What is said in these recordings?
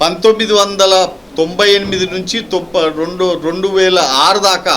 పంతొమ్మిది వందల తొంభై ఎనిమిది నుంచి తొంభై రెండు రెండు వేల ఆరు దాకా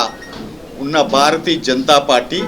ఉన్న భారతీయ జనతా పార్టీ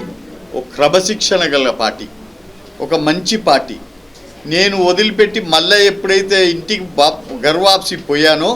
ఒక క్రమశిక్షణ గల పార్టీ ఒక మంచి పార్టీ. నేను వదిలిపెట్టి మళ్ళీ ఎప్పుడైతే ఇంటికి బా గర్వాప్సి పోయానో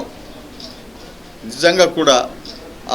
నిజంగా కూడా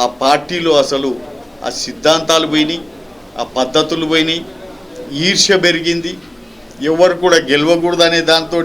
ఆ పార్టీలో అసలు ఆ సిద్ధాంతాలు పోయినాయి ఆ పద్ధతులు పోయినాయి ఈర్ష్య పెరిగింది. ఎవరు కూడా గెలవకూడదనే దాంతో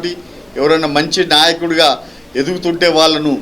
ఎవరైనా మంచి నాయకుడిగా ఎదుగుతుంటే వాళ్ళను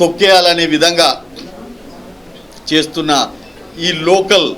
తొక్కేయాలనే విధంగా చేస్తున్న ఈ లోకల్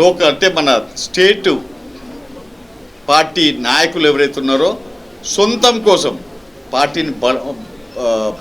లోకల్ అంటే మన స్టేట్ పార్టీ నాయకులు ఎవరైతే ఉన్నారో సొంతం కోసం పార్టీని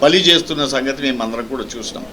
బలి చేస్తున్న సంగతి మేము అందరం కూడా చూసినాం.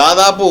దాదాపు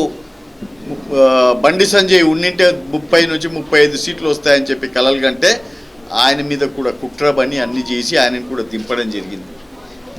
బండి సంజయ్ ఉన్నింటే ముప్పై నుంచి ముప్పై ఐదు సీట్లు వస్తాయని చెప్పి కలలు కంటే ఆయన మీద కూడా కుట్ర బని అన్ని చేసి ఆయనను కూడా దింపడం జరిగింది.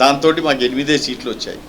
దాంతో మాకు ఎనిమిదే సీట్లు వచ్చాయి.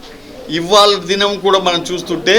ఇవాళ దినం కూడా మనం చూస్తుంటే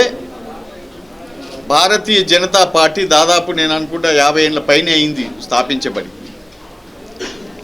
భారతీయ జనతా పార్టీ దాదాపు నేను అనుకుంటా యాభై ఏళ్ళ పైన అయింది స్థాపించబడి.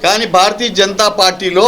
కానీ భారతీయ జనతా పార్టీలో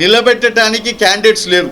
నిలబెట్టడానికి క్యాండిడేట్స్ లేరు.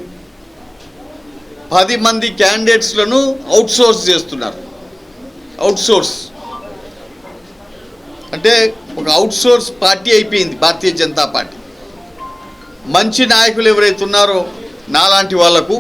పది మంది క్యాండిడేట్స్లను అవుట్సోర్స్ చేస్తున్నారు. అవుట్సోర్స్ అంటే ఒక అవుట్సోర్స్ పార్టీ అయిపోయింది భారతీయ జనతా పార్టీ. మంచి నాయకులు ఎవరైతే ఉన్నారో నాలాంటి వాళ్ళకు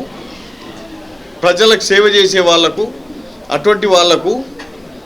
ప్రజలకు సేవ చేసే వాళ్ళకు అటువంటి వాళ్ళకు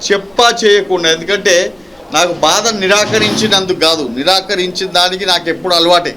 చెప్పా చేయకుండా ఎందుకంటే నాకు బాధ నిరాకరించినందుకు కాదు. నిరాకరించిన దానికి నాకు ఎప్పుడు అలవాటే.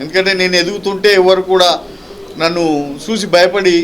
ఎందుకంటే నేను ఎదుగుతుంటే ఎవరు కూడా నన్ను చూసి భయపడి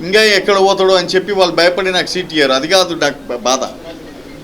ఇంకా ఎక్కడ పోతాడో అని చెప్పి వాళ్ళు భయపడి నాకు సీట్ ఇయ్యారు. అది కాదు నాకు బాధ.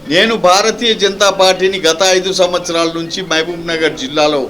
నేను భారతీయ జనతా పార్టీని గత ఐదు సంవత్సరాల నుంచి మహబూబ్నగర్ జిల్లాలో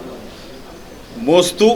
మోస్తూ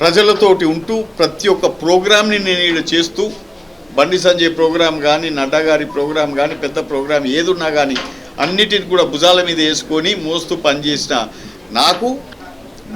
ప్రజలతోటి ఉంటూ ప్రతి ఒక్క ప్రోగ్రామ్ని నేను ఇక్కడ చేస్తూ బండి సంజయ్ ప్రోగ్రాం కానీ నడ్డా గారి ప్రోగ్రాం కానీ పెద్ద ప్రోగ్రాం ఏదున్నా కానీ అన్నిటిని కూడా భుజాల మీద వేసుకొని మోస్తూ పనిచేసిన నాకు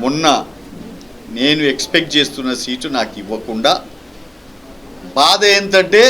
మొన్న నేను ఎక్స్పెక్ట్ చేస్తున్న సీటు నాకు ఇవ్వకుండా బాధ ఏంటంటే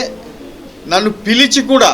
నన్ను పిలిచి కూడా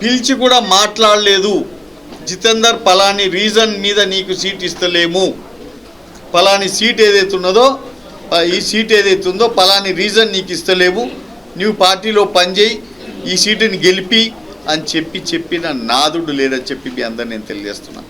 పిలిచి కూడా మాట్లాడలేదు. జితేందర్ పలాని రీజన్ మీద నీకు సీట్ ఇస్తలేము. పలాని సీట్ ఏదైతే ఉన్నదో ఈ సీట్ ఏదైతే ఉందో పలాని రీజన్ నీకు ఇస్తలేవు. నువ్వు పార్టీలో పనిచేయి ఈ సీటుని గెలిపి అని చెప్పి చెప్పిన నాదుడు లేడని చెప్పి మీ అందరు నేను తెలియజేస్తున్నాను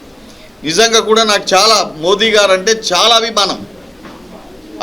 నిజంగా కూడా నాకు చాలా మోదీ గారు అంటే చాలా అభిమానం.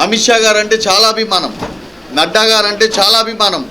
అమిత్ షా గారు అంటే చాలా అభిమానం. నడ్డా గారు అంటే చాలా అభిమానం.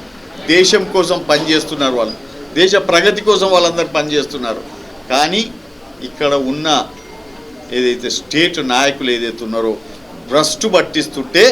దేశం కోసం పనిచేస్తున్నారు వాళ్ళు. దేశ ప్రగతి కోసం వాళ్ళందరూ పనిచేస్తున్నారు కానీ ఇక్కడ ఉన్న ఏదైతే స్టేట్ నాయకులు ఏదైతే ఉన్నారో భ్రష్టు పట్టిస్తుంటే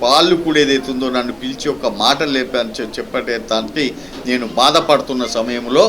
వాళ్ళు కూడా ఏదైతే ఉందో నన్ను పిలిచి ఒక మాట లేపని చె- చెప్పడానికి నేను బాధపడుతున్న సమయంలో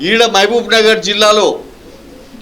ఈడ మహబూబ్ నగర్ జిల్లాలో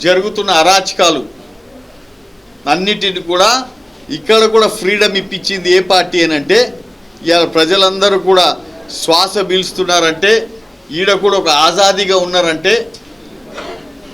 జరుగుతున్న అరాచకాలు అన్నిటిని కూడా ఇక్కడ కూడా ఫ్రీడమ్ ఇప్పించింది ఏ పార్టీ అని అంటే ఇవాళ ప్రజలందరూ కూడా శ్వాస పీలుస్తున్నారంటే ఈడ కూడా ఒక ఆజాదీగా ఉన్నారంటే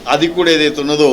అది కూడా ఏదైతే ఉన్నదో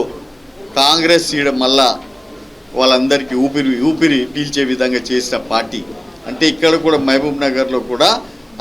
కాంగ్రెస్ ఈడ మళ్ళా వాళ్ళందరికీ ఊపిరి ఊపిరి పీల్చే విధంగా చేసిన పార్టీ. అంటే ఇక్కడ కూడా మహబూబ్ నగర్లో కూడా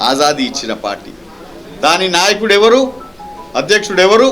ఆజాదీ ఇచ్చిన పార్టీ. దాని నాయకుడు ఎవరు? అధ్యక్షుడు ఎవరు?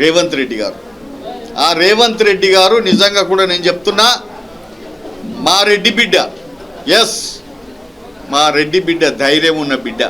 రేవంత్ రెడ్డి గారు. ఆ రేవంత్ రెడ్డి గారు నిజంగా కూడా నేను చెప్తున్నా మా రెడ్డి బిడ్డ ఎస్ మా రెడ్డి బిడ్డ ధైర్యం ఉన్న బిడ్డ.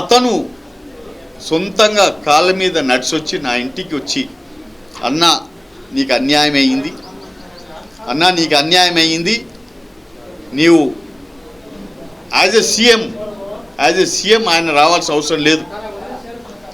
అతను సొంతంగా కాళ్ళ మీద నడిచొచ్చి నా ఇంటికి వచ్చి అన్న నీకు అన్యాయం అయ్యింది అన్న నీకు అన్యాయం అయ్యింది నీవు as a CM as a CM ఆయన రావాల్సిన అవసరం లేదు.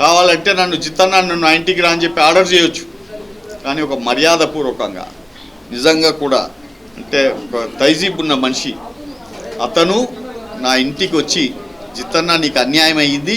కావాలంటే నన్ను జితన్న నన్ను నా ఇంటికి రా అని చెప్పి ఆర్డర్ చేయొచ్చు. కానీ ఒక మర్యాదపూర్వకంగా నిజంగా కూడా అంటే ఒక తైజీబ్ ఉన్న మనిషి అతను నా ఇంటికి వచ్చి చిత్తన్న నీకు అన్యాయం అయ్యింది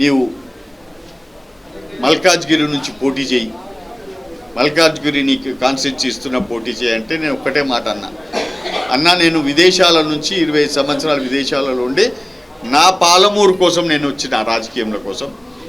నీవు మల్కాజ్గిరి నుంచి పోటీ చేయి. మల్కాజ్గిరి నీకు కాన్స్టిట్యూన్సీ ఇస్తున్న పోటీ చేయంటే నేను ఒక్కటే మాట అన్నా. అన్నా నేను విదేశాల నుంచి ఇరవై సంవత్సరాలు విదేశాలలో ఉండి నా పాలమూరు కోసం నేను వచ్చిన రాజకీయంలో కోసం.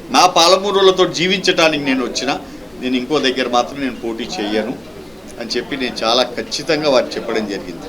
నా పాలమూరులతో జీవించడానికి నేను వచ్చిన. నేను ఇంకో దగ్గర మాత్రం నేను పోటీ చేయను అని చెప్పి నేను చాలా ఖచ్చితంగా వారు చెప్పడం జరిగింది.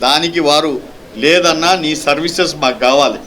దానికి వారు లేదన్నా నీ సర్వీసెస్ మాకు కావాలి.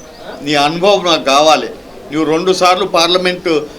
నీ అనుభవం నాకు కావాలి. నువ్వు రెండుసార్లు పార్లమెంటు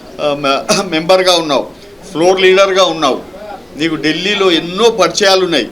మెంబర్గా ఉన్నావు ఫ్లోర్ లీడర్గా ఉన్నావు. నీకు ఢిల్లీలో ఎన్నో పరిచయాలు ఉన్నాయి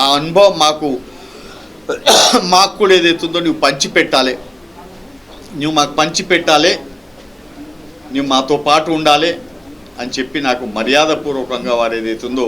ఆ అనుభవం మాకు మాకు కూడా ఏదైతుందో నువ్వు పంచిపెట్టాలి. నువ్వు మాకు పంచిపెట్టాలి. నువ్వు మాతో పాటు ఉండాలి అని చెప్పి నాకు మర్యాదపూర్వకంగా వారు ఏదైతుందో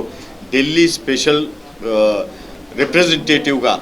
ఢిల్లీ స్పెషల్ రిప్రజెంటేటివ్గా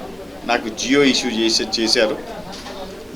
నాకు జియో ఇష్యూ చేసి చేశారు.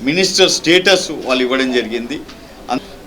మినిస్టర్ స్టేటస్ వాళ్ళు ఇవ్వడం జరిగింది.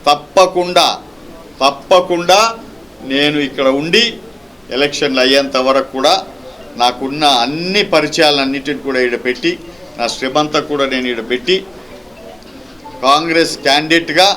తప్పకుండా తప్పకుండా నేను ఇక్కడ ఉండి ఎలక్షన్లు అయ్యేంత వరకు కూడా నాకున్న అన్ని పరిచయాలన్నిటిని కూడా ఈడ పెట్టి నా శ్రమంతా కూడా నేను ఈడ పెట్టి కాంగ్రెస్ క్యాండిడేట్గా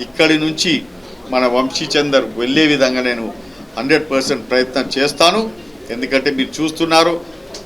ఇక్కడి నుంచి మన వంశీచందర్ వెళ్ళే విధంగా నేను హండ్రెడ్ పర్సెంట్ ప్రయత్నం చేస్తాను. ఎందుకంటే మీరు చూస్తున్నారు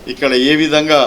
ఇక్కడ ఏ విధంగా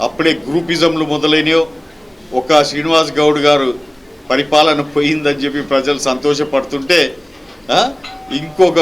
అప్పుడే గ్రూపిజంలు మొదలైనయో ఒక శ్రీనివాస్ గౌడ్ గారు పరిపాలన పోయిందని చెప్పి ప్రజలు సంతోషపడుతుంటే ఇంకొక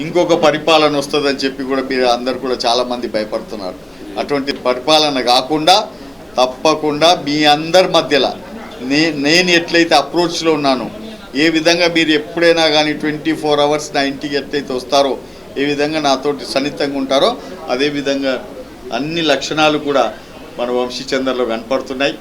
ఇంకొక పరిపాలన వస్తుందని చెప్పి కూడా మీరు అందరు కూడా చాలామంది భయపడుతున్నారు. అటువంటి పరిపాలన కాకుండా తప్పకుండా మీ అందరి మధ్యలో నే నేను ఎట్లయితే అప్రోచ్లో ఉన్నానో ఏ విధంగా మీరు ఎప్పుడైనా కానీ ట్వంటీ ఫోర్ అవర్స్ నా ఇంటికి ఎట్లయితే వస్తారో ఏ విధంగా నాతోటి సన్నిహితంగా ఉంటారో అదేవిధంగా అన్ని లక్షణాలు కూడా మన వంశీచంద్రలో కనపడుతున్నాయి.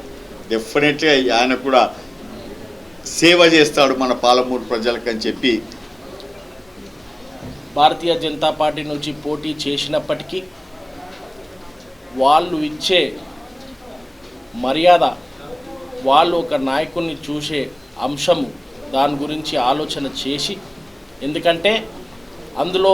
డెఫినెట్గా ఆయన కూడా సేవ చేస్తాడు మన పాలమూరు ప్రజలకు అని చెప్పి భారతీయ జనతా పార్టీ నుంచి పోటీ చేసినప్పటికీ వాళ్ళు ఇచ్చే మర్యాద వాళ్ళు ఒక నాయకుడిని చూసే అంశము దాని గురించి ఆలోచన చేసి ఎందుకంటే అందులో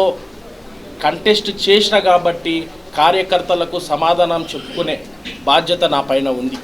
కంటెస్ట్ చేసిన కాబట్టి కార్యకర్తలకు సమాధానం చెప్పుకునే బాధ్యత నా పైన ఉంది.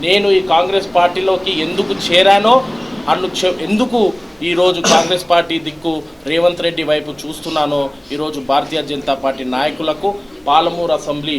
నేను ఈ కాంగ్రెస్ పార్టీలోకి ఎందుకు చేరానో అన్ను ఎందుకు ఈరోజు కాంగ్రెస్ పార్టీ దిక్కు రేవంత్ రెడ్డి వైపు చూస్తున్నానో ఈరోజు భారతీయ జనతా పార్టీ నాయకులకు పాలమూరు అసెంబ్లీ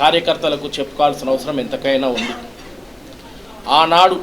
కార్యకర్తలకు చెప్పుకోవాల్సిన అవసరం ఎంతకైనా ఉంది. ఆనాడు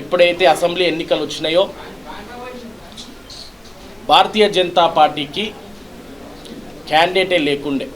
ఎప్పుడైతే అసెంబ్లీ ఎన్నికలు వచ్చినాయో భారతీయ జనతా పార్టీకి క్యాండిడేటే లేకుండే.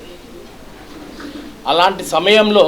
అలాంటి సమయంలో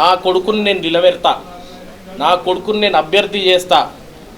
నా కొడుకుని నేను నిలబెడతా నా కొడుకుని నేను అభ్యర్థి చేస్తా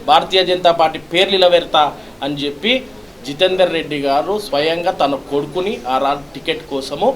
భారతీయ జనతా పార్టీ పేర్లు నిలబెడతా అని చెప్పి జితేందర్ రెడ్డి గారు స్వయంగా తన కొడుకుని ఆ రా టికెట్ కోసము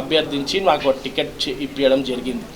అభ్యర్థించి నాకు టికెట్ ఇప్పించడం జరిగింది.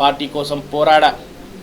పార్టీ కోసం పోరాడా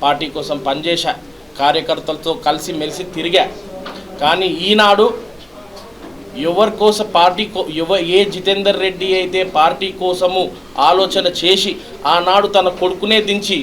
పార్టీ కోసం పనిచేశా కార్యకర్తలతో కలిసి మెలిసి తిరిగా. కానీ ఈనాడు ఎవరి కోసం పార్టీ కో ఎవ ఏ జితేందర్ రెడ్డి అయితే పార్టీ కోసము ఆలోచన చేసి ఆనాడు తన కొడుకునే దించి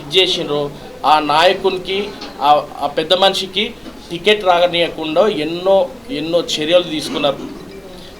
ఇచ్చేసిండ్రో ఆ నాయకునికి ఆ ఆ పెద్ద మనిషికి టికెట్ రాగనీయకుండా ఎన్నో ఎన్నో చర్యలు తీసుకున్నారు.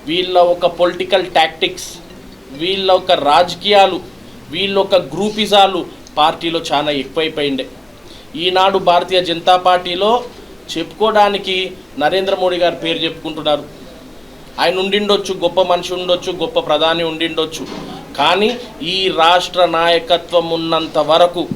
వీళ్ళ ఒక పొలిటికల్ టాక్టిక్స్ వీళ్ళ ఒక రాజకీయాలు వీళ్ళ ఒక గ్రూపిజాలు పార్టీలో చాలా ఎక్కువైపోయిండే. ఈనాడు భారతీయ జనతా పార్టీలో చెప్పుకోవడానికి నరేంద్ర మోడీ గారి పేరు చెప్పుకుంటున్నారు. ఆయన ఉండిండొచ్చు గొప్ప మనిషి ఉండొచ్చు గొప్ప ప్రధాని ఉండిండొచ్చు. కానీ ఈ రాష్ట్ర నాయకత్వం ఉన్నంత వరకు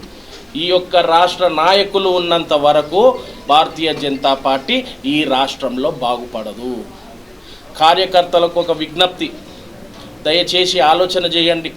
ఈ యొక్క రాష్ట్ర నాయకులు ఉన్నంత వరకు భారతీయ జనతా పార్టీ ఈ రాష్ట్రంలో బాగుపడదు. కార్యకర్తలకు ఒక విజ్ఞప్తి. దయచేసి ఆలోచన చేయండి.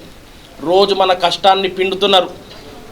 రోజు మన కష్టాన్ని పిండుతున్నారు.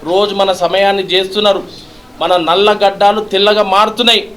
రోజు మన సమయాన్ని చేస్తున్నారు. మన నల్ల గడ్డాలు తెల్లగా మారుతున్నాయి.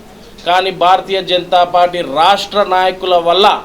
కానీ భారతీయ జనతా పార్టీ రాష్ట్ర నాయకుల వల్ల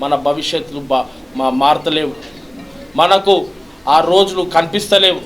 మన భవిష్యత్తులు బా మా మారతలేవు. మనకు ఆ రోజులు కనిపిస్తలేవు.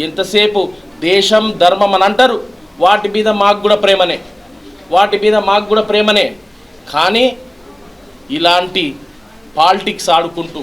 ఎంతసేపు దేశం ధర్మం అని అంటారు. వాటి మీద మాకు కూడా ప్రేమనే. వాటి మీద మాకు కూడా ప్రేమనే. కానీ ఇలాంటి పాలిటిక్స్ ఆడుకుంటూ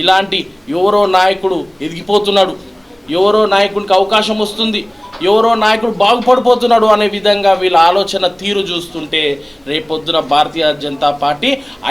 ఇలాంటి ఎవరో నాయకుడు ఎదిగిపోతున్నాడు ఎవరో నాయకుడికి అవకాశం వస్తుంది ఎవరో నాయకుడు బాగుపడిపోతున్నాడు అనే విధంగా వీళ్ళ ఆలోచన తీరు చూస్తుంటే రేపొద్దున భారతీయ జనతా పార్టీ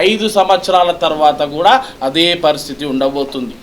ఐదు సంవత్సరాల తర్వాత కూడా అదే పరిస్థితి ఉండబోతుంది.